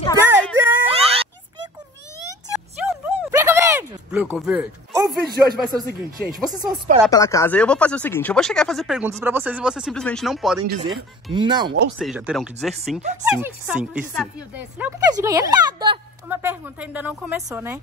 Não tá valendo. Explica o vídeo. Explica o vídeo. Explica o vídeo. O vídeo de hoje vai ser o seguinte, gente. Vocês vão se espalhar pela casa e eu vou fazer o seguinte. Eu vou chegar e fazer perguntas pra vocês e vocês simplesmente não podem dizer não. Ou seja, terão que dizer sim, sim, sim e sim. Desse, não, porque a gente ganha nada. Uma pergunta ainda não começou, né?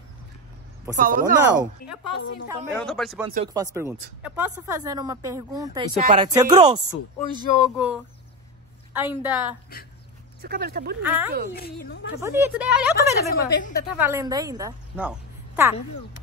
Você falou não. Eu posso então. Eu não tô participando, sei eu que faço perguntas. Eu posso fazer uma pergunta Você para de ser que grosso. O jogo ainda. Seu cabelo tá bonito. Ai, não Tá bonito, né? Olha o cabelo da minha pergunta tá valendo ainda? Não. Tá.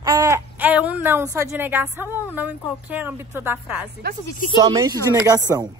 É, é um não só de negação ou um não em qualquer âmbito da frase? Nossa, gente, que que Somente é isso? de negação.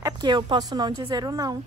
É porque eu posso não dizer o não.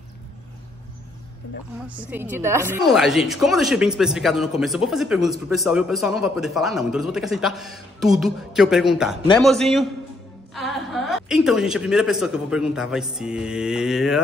Entendida. Vamos lá, gente. Como eu deixei bem especificado no começo, eu vou fazer perguntas pro pessoal e o pessoal não vai poder falar não. Então eles vão ter que aceitar tudo que eu perguntar. Né, mozinho? Aham. Então, gente, a primeira pessoa que eu vou perguntar vai ser...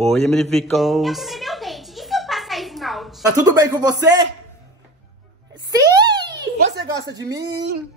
Oi, Emily Vickles. Quebrei meu dente. E se eu passar esmalte? Tá tudo bem com você? Sim! Você gosta de mim?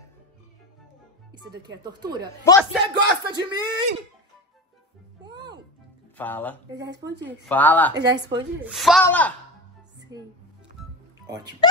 Isso daqui é tortura? Você gosta de mim? Fala. Eu já respondi. Fala. Eu já respondi. Fala! Sim. Ótimo.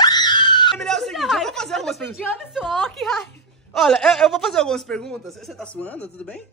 Emily, é o seguinte, eu vou fazer algumas perguntas. Suor, que raiva. Olha, eu, eu vou fazer algumas perguntas. Você tá suando, tudo bem?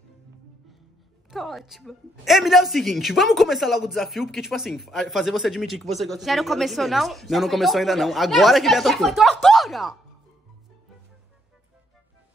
Tá ótimo. Emily, é o seguinte, vamos começar logo o desafio, porque, tipo assim, fazer você admitir que você gosta Já de não de começou, não? Não, não foi começou ainda não. tortura. Agora que vem a já tortura. foi tortura!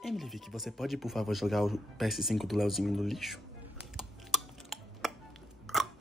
Emily, Vick, você pode, por favor, jogar o PS5 do Leozinho no lixo?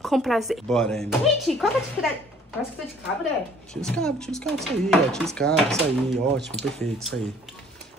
Com prazer. Bora, Emily. Gente, qual que é a dificuldade? Nossa, que tô de cabra. Tira os cabos, tira os cabos, isso aí, ó. Tira os cabos, isso aí. Ótimo, perfeito, isso aí.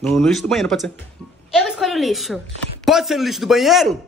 No, no lixo do banheiro, pode ser? Eu escolho o lixo. Pode ser no lixo do banheiro?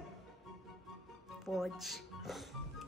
Pode.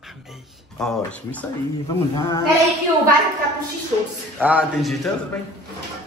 Amei. Ótimo, isso aí. Vamos lá. Peraí que o vaso tá com xixos. Ah, entendi. Tudo bem.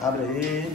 Abre aí.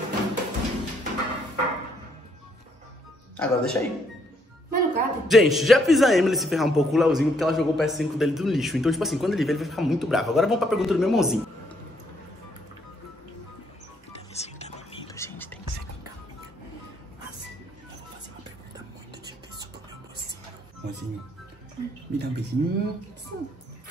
Agora deixa aí. Mas não cabe. Gente, já fiz a Emily se ferrar um pouco com o Leozinho porque ela jogou o PS5 dele do lixo. Então, tipo assim, quando ele ver, ele vai ficar muito bravo. Agora vamos pra pergunta do meu irmãozinho.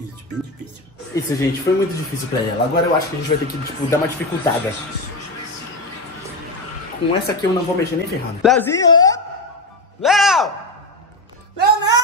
Isso, bem difícil. Isso, gente, foi muito difícil pra ela. Agora eu acho que a gente vai ter que, tipo, dar uma dificultada. Com essa aqui eu não vou mexer nem ferrando. Leozinho! Léo! Leonardo!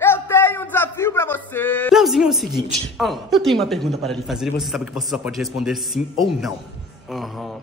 Eu tenho um desafio pra você! Leozinho, é o seguinte. Eu tenho uma pergunta para lhe fazer e você sabe que você só pode responder sim ou não. Aham.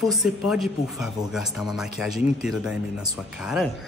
Você pode, por favor, gastar uma maquiagem inteira da Emily na sua cara?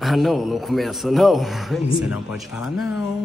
Ah, não, não começa, não. Você não pode falar não.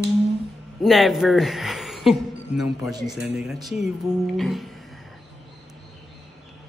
Never. Não pode ser negativo.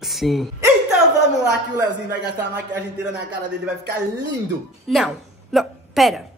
Sim. Então vamos lá que o Leozinho vai gastar a maquiagem inteira na cara dele, vai ficar lindo. Não. Não, pera.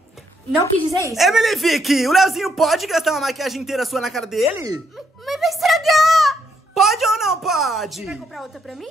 Não quis dizer isso. Emily Vick, o Leozinho pode gastar uma maquiagem inteira sua na cara dele? Mas vai estragar! Pode ou não pode? Vai comprar outra pra mim?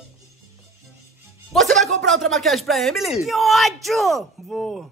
Você vai comprar outra maquiagem pra Emily? Que ódio! Vou.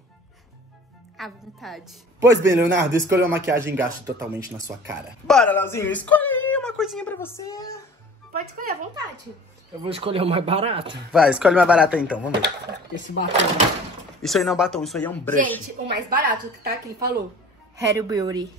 À vontade. Pois bem, Leonardo, escolha uma maquiagem e gaste totalmente na sua cara. Bora, Leozinho, escolhe aí uma coisinha pra você. Pode escolher à vontade. Eu vou escolher o mais barato. Vai, escolhe uma barata aí, então, vamos ver. Esse batom. Isso aí não é um batom, isso aí é um brush. Gente, o mais barato que tá ele falou. Hair Beauty.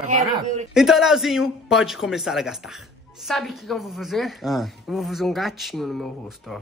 Hair barato? Beauty. Então, Leozinho, pode começar a gastar. Sabe o que, que eu vou fazer? Ah. Eu vou fazer um gatinho no meu rosto, ó.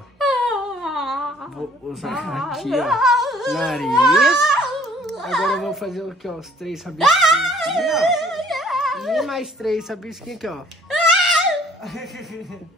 Vou usar aqui, ó. Nariz. Agora eu vou fazer aqui, ó, os três rabisquinhos aqui, ó. E mais três rabisquinhos aqui, ó.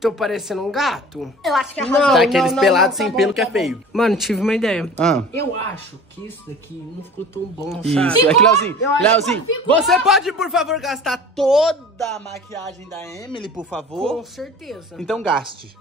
Tô parecendo um gato? Eu acho que é Não, Tá aqueles pelados não, sem tá pelo bom, que é tá feio. bom. Mano, tive uma ideia. Ah. Eu acho que isso daqui não ficou tão bom, Isso, sabe? é que Leozinho, Leozinho, você pode, por favor, gastar toda a maquiagem da Emily, por Com favor? certeza. Então gaste.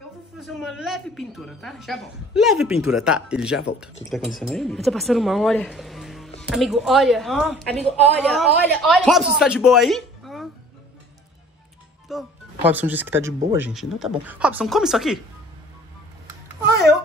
Eu vou fazer uma leve pintura, tá? Já volto. Leve pintura, tá? Ele já volta. O que, que tá acontecendo aí, amigo? Eu tô passando mal, olha. Amigo, olha. Amigo, olha, olha, olha. Robson, você tá de boa aí? Robson disse que tá de boa, gente. Então tá bom. Robson, come isso aqui. Ah, eu.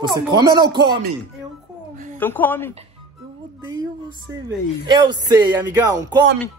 Você come ou não come? Eu como. Então come. Eu odeio você, velho. Eu sei, amigão. Come.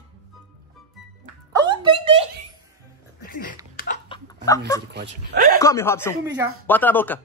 Ai, misericórdia. Come, Robson. Comi já. Bota na boca.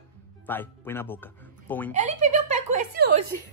Vai, põe na boca. Põe. Eu limpei meu pé com esse hoje.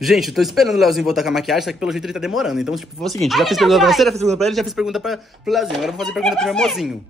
Gente, eu tô esperando o Leozinho voltar com a maquiagem, só que pelo jeito ele tá demorando. Então, tipo, foi o seguinte, já fiz pergunta pra você, já fiz pergunta pra ele, já fiz pergunta pra, pro Leozinho. Agora eu vou fazer pergunta pro meu mozinho.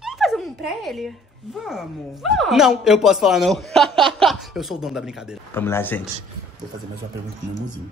Vamos fazer um pra ele? Vamos. Não, eu posso falar não. eu sou o dono da brincadeira. Vamos lá, gente. Vou fazer mais uma pergunta pro meu mozinho.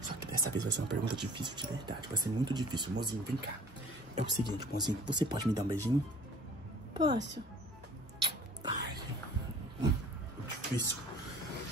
Só que dessa vez vai ser uma pergunta difícil de verdade. Vai ser muito difícil. Mozinho, vem cá. É o seguinte, mozinho, você pode me dar um beijinho? Posso. Ai, hum, difícil.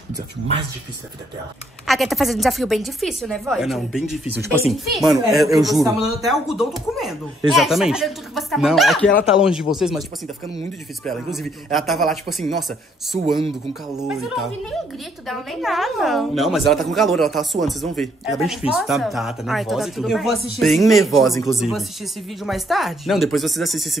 O desafio mais difícil da vida dela. A Gata tá fazendo um desafio bem difícil, né, Void? É, não, bem difícil. Tipo Bem assim, difícil? mano, É, é, porque eu você juro. tá mandando até algodão, tô comendo. Exatamente. É, você tá fazendo tudo que você tá Não, mandando. é que ela tá longe de vocês, mas, tipo assim, tá ficando muito difícil pra ela. Inclusive, ela tava lá, tipo assim, nossa, suando, com calor Mas eu e não tal. ouvi nem o grito dela, nem Nada. Não, mas ela tá com calor, ela tá suando, vocês vão ver. Ela é bem tá difícil. Tá, nervosa? tá, tá Ah, então nervosa tá e tudo tudo. Eu vou assistir Bem esse vídeo. nervosa, inclusive. Eu vou assistir esse vídeo mais tarde. Não, depois vocês assistem esse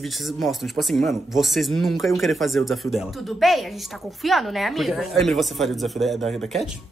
vídeo, vocês mostram. Tipo assim, mano, vocês nunca iam querer fazer o desafio dela. Tudo bem? A gente tá confiando, né, amigo? Porque, Emily, você faria o desafio da, da, da Cat?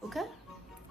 O quê?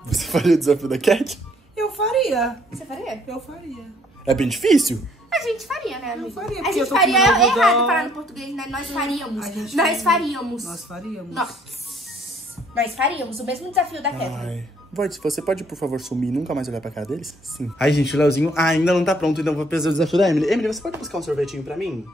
Você faria o desafio da Cat? Eu faria. Você faria? Eu faria. É bem difícil. A gente faria, né, amigo? faria, a porque gente eu tô faria comendo é algodão. errado falar no português, né? Nós faríamos. A gente Nós faria. faríamos. Nós faríamos. Nós. Nós faríamos o mesmo desafio da. Ai. Void, você pode, por favor, sumir e nunca mais olhar pra cara deles? Sim. Ai, gente, o Leozinho ah, ainda não tá pronto, então eu vou fazer o desafio da Emily. Emily, você pode buscar um sorvetinho pra mim?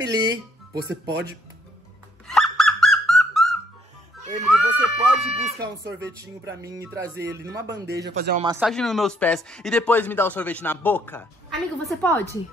Emily, você pode... Emily, você pode buscar um sorvetinho pra mim e trazer ele numa bandeja, fazer uma massagem nos meus pés e depois me dar o sorvete na boca? Amigo, você pode?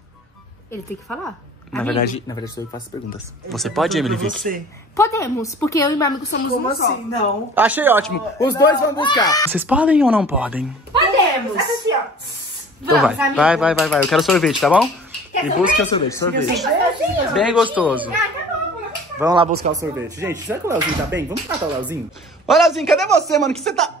Ele tem que falar. Na Amigo, verdade, na verdade, sou eu que faço as perguntas. Você pode, Emily Vick? Você. Podemos, porque eu e meu amigo somos Como um só. assim? Não. Achei ótimo. Os dois vão buscar. Vocês podem ou não podem? Podemos! Assim, ó. Então vai, amigo. vai, vai, vai, vai. Eu quero sorvete, tá bom? Quer E sorvete? busque o sorvete, sorvete. Bem gostoso. Ah, tá bom. Vamos lá buscar o sorvete. Gente, será que o Leozinho tá bem? Vamos matar o Leozinho? Ô, Leozinho, cadê você, mano? Que você tá...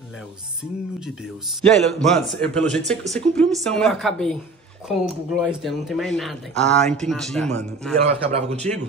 Leozinho de Deus. E aí, Leo... Mano, cê- pelo jeito você, você cumpriu a missão, Eu né? acabei com o gloss dela, não tem mais nada aqui. Ah, entendi, Nada, mano. E nada. ela vai ficar brava contigo?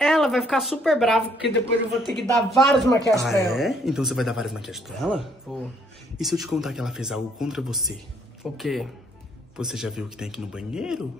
Ela vai ficar super brava, porque depois eu vou ter que dar vários maquiagens Ah, pra ela. é? Então você vai dar várias maquiagens pra ela? Vou. E se eu te contar que ela fez algo contra você? O quê? Você já viu o que tem aqui no banheiro?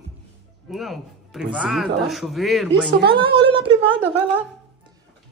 Não, privada, lá. chuveiro, Isso, vai banheiro. lá, olha na privada, vai lá.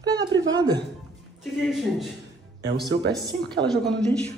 Olha na privada. O que, que é isso, gente? É o seu PS5 que ela jogou no lixo.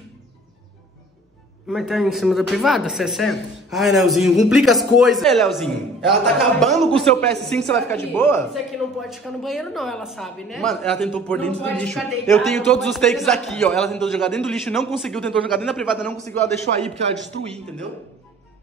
Mas tá em cima da privada, você é sério? Ai, Leozinho, complica as coisas. É, Leozinho, ela tá acabando com o seu PS5, você vai ficar de boa? Isso aqui não pode ficar no banheiro não, ela sabe, né? Mano, ela tentou pôr Não dentro do lixo. ficar deitada, Eu tenho todos os takes aqui, ó. Ela tentou jogar dentro do lixo, não conseguiu. Tentou jogar dentro da privada, não conseguiu. Ela deixou aí porque ela ia destruir, entendeu?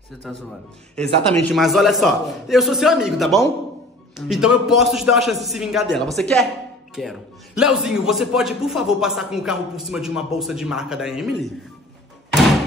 Você tá zoando. Exatamente, mas olha só. Eu sou seu amigo, tá bom? Então eu posso te dar uma chance de se vingar dela. Você quer? Quero. Leozinho, você pode, por favor, passar com o carro por cima de uma bolsa de marca da Emily?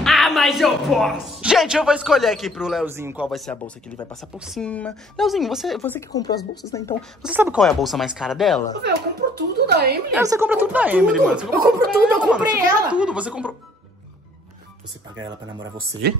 Ah, mas eu posso! Gente, eu vou escolher aqui pro Leozinho qual vai ser a bolsa que ele vai passar por cima. Leozinho, você, você que comprou as bolsas, né? Então, você sabe qual é a bolsa mais cara dela? Eu compro tudo da Emily. É, você compra tudo pra Emily, mano. Você Eu compro tudo, eu mano. comprei Você compra ela. tudo, você comprou... Você paga ela pra namorar você?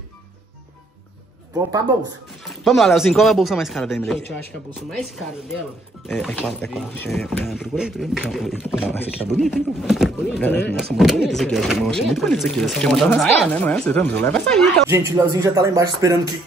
Vou pra bolsa. Vamos lá, Leozinho, qual é a bolsa mais cara da Emily? Gente, eu acho que a bolsa mais cara dela... É, é qual? É qual? É, é, procura aí, procura aí. Essa aqui tá bonita, hein? Bonita, É, né? Nossa, muito bonito isso aqui. Eu achei muito bonito isso aqui. Essa aqui é uma das caras, né? Não é? Você vamos, leva essa aí, tá? Gente, o Leozinho já tá lá embaixo esperando que...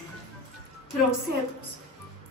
Trouxemos.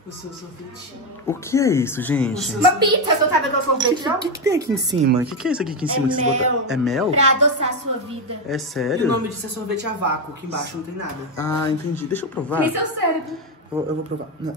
O seu sorvete. O que é isso, gente? Uma pizza, você sabe que eu sou O sorvete, que, não? que, que tem aqui em cima? O que, que é isso aqui, aqui em cima que vocês mel. botaram? É mel? Pra adoçar a sua vida. É E o sério? nome disso é sorvete a vácuo, que embaixo não tem nada. Ah, entendi. Deixa eu provar. Nem seu cérebro. Eu, eu vou provar. Não.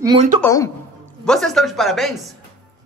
Muito bom! Vocês estão de parabéns?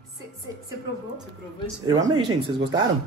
Você provou? Você provou isso? Eu amei, gente. Vocês gostaram?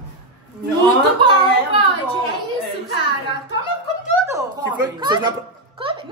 Muito bom, é, muito pode. bom. É isso, cara. Toma, come tudo. Que foi? Vocês não.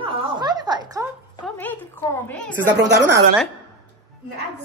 Não. Come, vai. Come. Come, tem que comer. vocês não aprontaram nada, né? Nada.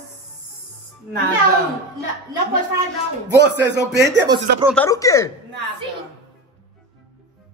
Nada. Não, não, não pode falar não. Vocês vão perder. Vocês aprontaram o quê? Nada. Sim,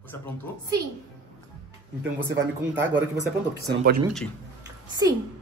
Você aprontou? sim, Então você vai me contar agora que você aprontou, porque você não pode mentir. sim.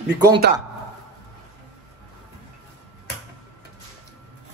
Me conta!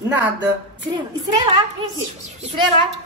Nada. Estrela, estrela, aqui.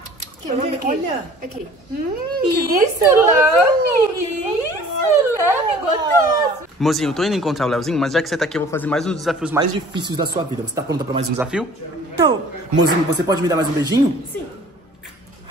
Aqui, vamos aqui. Olha. Aqui. Isso, Lame. Isso, Lame, gostoso. Mozinho, eu tô indo encontrar o Leozinho, mas já que você tá aqui, eu vou fazer mais um dos desafios mais difíceis da sua vida. Você tá pronta pra mais um desafio? Tô. Mozinho, você pode me dar mais um beijinho? Sim.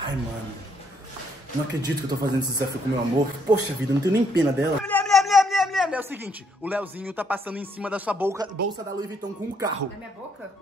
Ai, mano. Não acredito que eu tô fazendo esse desafio com meu amor. Poxa vida, eu não tenho nem pena dela. Mulher, mulher, mulher, mulher. É o seguinte, o Leozinho tá passando em cima da sua bolsa, bolsa da Louis Vuitton com o carro. Na minha boca?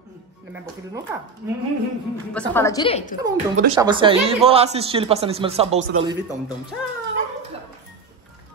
Na minha boca ele não tá. Você fala direito. Tá bom, então vou deixar você aí e vou lá assistir ele passando em cima da sua bolsa da Louis Vuitton. Então, tchau.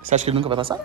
Você acha que ele nunca vai passar?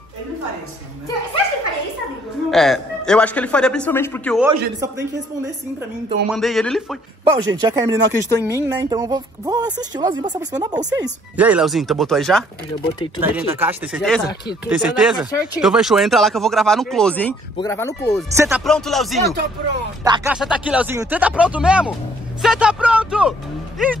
Ele não faria isso, né? Você acha que ele faria isso, amigo? É, eu acho que ele faria principalmente porque hoje ele só tem que responder sim pra mim. Então eu mandei ele ele foi. Bom, gente, já que a Emily não acreditou em mim, né? Então eu vou, vou assistir o Leozinho passar por cima da bolsa e é isso. E aí, Leozinho, tu botou aí já? Eu já botei tudo Tá dentro da caixa, tem Já certeza? tá aqui, tudo tem certeza? Então fechou, entra lá que eu vou gravar no close, hein? Vou gravar no close. Você tá pronto, Leozinho? Eu tô pronto. A caixa tá aqui, Leozinho. Você tá pronto mesmo? Você tá pronto? Em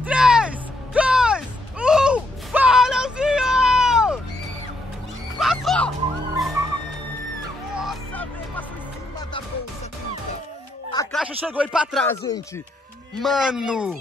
3, 2, 1, vai, Leozinho! Passou! A caixa chegou aí pra trás, gente. Mano!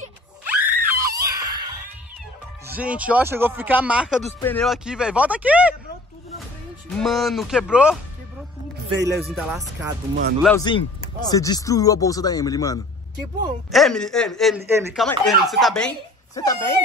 Gente, ó, chegou a ficar a marca dos pneus aqui, velho. Volta aqui! Quebrou tudo na frente. Mano, quebrou? Quebrou tudo. Véi, Leozinho tá lascado, mano. Leozinho, você destruiu a bolsa da Emily, mano. Que bom. Emily, Emily, Emily, Emily, calma aí. Emily, você tá bem? Você tá bem?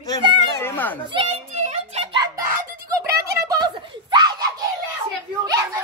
Emily, pera aí, mano. Gente, eu tinha acabado de comprar aqui na bolsa. Sai daqui, Léo. Você viu? Isso não é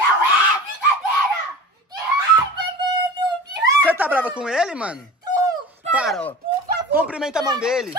brincadeira. Que raiva, mano. Que raiva. Você tá brava com ele, mano? Para, ó. Cumprimenta a mão dele.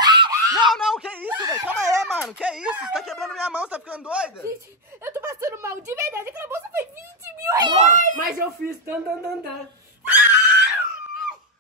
Não, não, que isso, velho? Calma aí, mano. Que isso? Você tá quebrando minha mão, você tá ficando doida? Gente, eu tô passando mal. De verdade, aquela bolsa foi 20 mil reais. Mas eu fiz dan dan dan dan.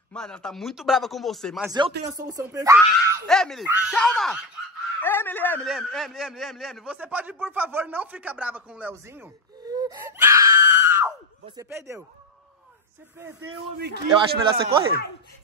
Mano, ela tá muito brava com você, mas eu tenho a solução perfeita. Emily, calma! Emily, Emily, Emily, Emily, Emily, Emily, Emily, você pode, por favor, não ficar brava com o Leozinho? Não! Você perdeu. Você perdeu, amiguinho. Eu acho melhor você correr.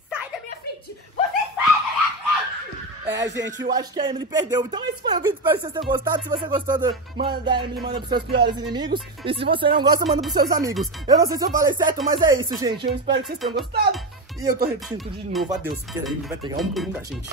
Sai da minha frente. Você sai da minha frente. É, gente, eu acho que a Emily perdeu. Então esse foi o vídeo, espero que vocês tenham gostado. Se você gostou do, manda, da Emily, manda pros seus piores inimigos. E se você não gosta, manda pros seus amigos. Eu não sei se eu falei certo, mas é isso, gente. Eu espero que vocês tenham gostado. E eu tô repetindo tudo de novo, adeus, porque a Emily vai pegar um por um da gente.